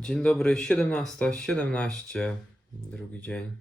Dzień dobry, 17, 17, drugi dzień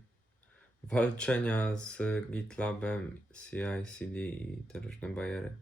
walczenia z GitLabem, CI, CD i te różne bajery.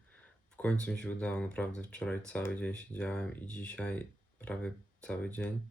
W końcu mi się udało, naprawdę wczoraj cały dzień siedziałem i dzisiaj prawie cały dzień.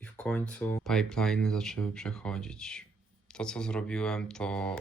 I w końcu pipeliny zaczęły przechodzić. To co zrobiłem to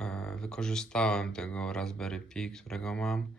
e, wykorzystałem tego Raspberry Pi, którego mam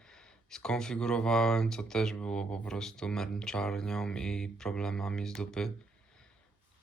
skonfigurowałem, co też było po prostu męczarnią i problemami z dupy.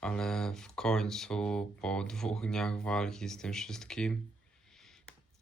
Ale w końcu, po dwóch dniach walki z tym wszystkim,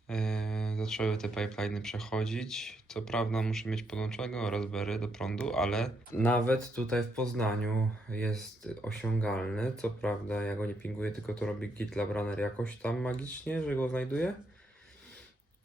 yy, zaczęły te pipeliny przechodzić. Co prawda muszę mieć podłączonego Raspberry do prądu, ale nawet tutaj w Poznaniu jest osiągalny. Co prawda ja go nie pinguję, tylko to robi GitLab Runner jakoś tam magicznie, że go znajduje.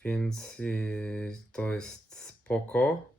Więc yy, to jest spoko.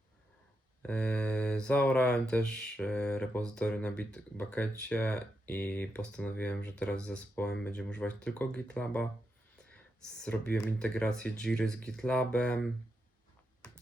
Yy, zaorałem też yy, repozytory na Bitbuckecie i postanowiłem, że teraz z zespołem będziemy używać tylko GitLaba. Zrobiłem integrację Jiry z GitLabem.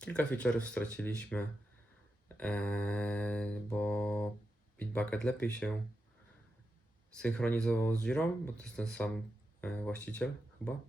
Kilka feature'ów straciliśmy, yy, bo Bitbucket lepiej się synchronizował z Jirą, bo to jest ten sam yy, właściciel chyba.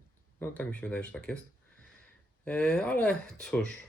No tak mi się wydaje, że tak jest. Yy, Ale cóż,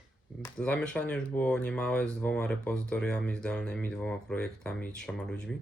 zamieszanie już było niemałe z dwoma repozytoriami zdalnymi, dwoma projektami i trzema ludźmi,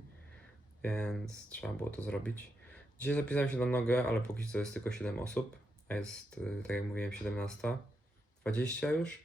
więc trzeba było to zrobić. Dzisiaj zapisałem się na nogę, ale póki co jest tylko 7 osób, a jest, yy, tak jak mówiłem, 17.20 już,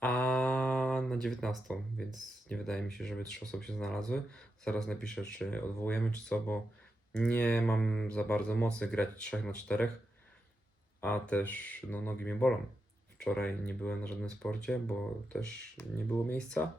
a na 19, więc nie wydaje mi się, żeby 3 osoby się znalazły. Zaraz napiszę, czy odwołujemy, czy co, bo nie mam za bardzo mocy grać 3 na 4, a też no, nogi mnie bolą. Wczoraj nie byłem na żadnym sporcie, bo też nie było miejsca.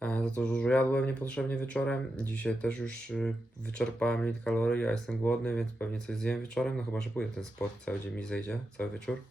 E, Za to, dużo jadłem niepotrzebnie wieczorem. Dzisiaj też już y, wyczerpałem limit kalorii, ja jestem głodny, więc pewnie coś zjem wieczorem. No chyba, że pójdę ten sport, cały dzień mi zejdzie, cały wieczór.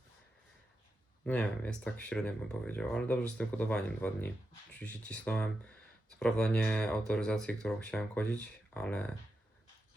No nie wiem, jest tak średnio bym powiedział, ale dobrze z tym kodowaniem dwa dni. Oczywiście cisnąłem. Co prawda nie autoryzację, którą chciałem kodzić, ale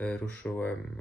y, ruszyłem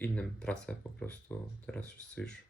y, innym pracę po prostu. Teraz wszyscy już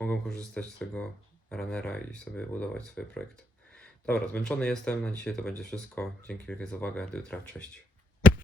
mogą korzystać z tego runnera i sobie budować swoje projekty. Dobra, zmęczony jestem. Na dzisiaj to będzie wszystko. Dzięki wielkie za uwagę. Do jutra. Cześć.